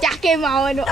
chặt kia màu rồi nữa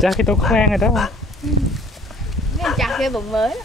chắc cái tôi khoan rồi đó. Cái chặt kia bụng mới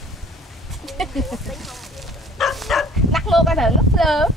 nắc mua cái thử nắc lơ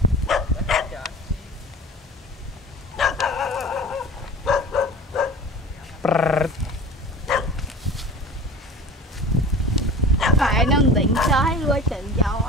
phải nâng định sói nuôi tự do.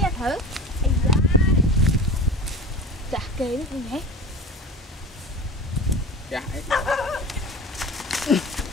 Nghe thử. Kia đó nhé. Dạ.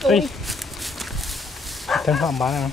Ê. Thân bán nào?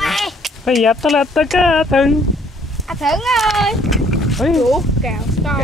Ê, Bây giờ tôi là tất cả thân. À thử ơi. Ê. Ủa, cào to.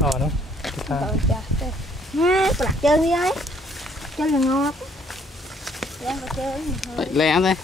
Ờ nó trời trời Ha, tôi đặt chân đi ơi Chân là ngon. Chân Đấy, lẹ đây.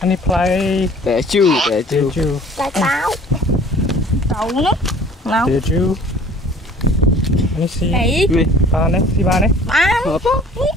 Anh đi play. Để chu, để chu. you Cay táo. Cậu nó Nào. Did you Anh đi xì Này. Đi. Ba đấy Xì ba Má Hộp.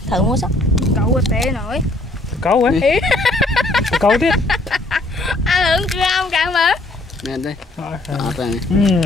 Thử mua sắp Cậu ơi tệ nổi Câu ấy Ý. Câu tiếp. Ăn hưởng gram cả mà? Nè đây. Ờ, Đó, đây này. Ừm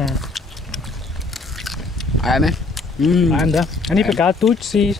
À này. Ừ. Anh đó? Anh đi phải cả túi xì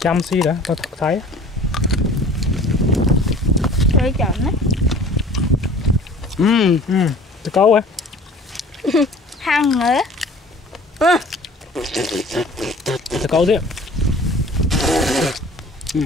Chăm xì đó Tao thật thấy Chơi chọn á Ừ. Ừm Tao câu ấy Hăng nữa. Tao câu tiếp. Ừ.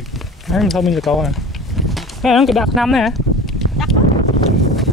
Sao mình sẽ câu này Cái này nó cái đặc năm này hả?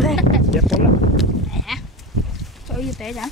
Quá Đẹp lắm đó. Chơi gì tệ đã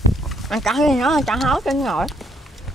ăn cắn nó chả háo trên ngồi.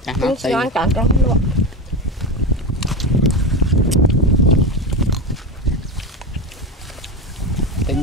Nó xây. sao ăn cắn cắn luôn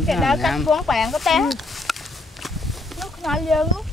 Cái đó cắt cuốn bạn có té. Nó nói dơn lúc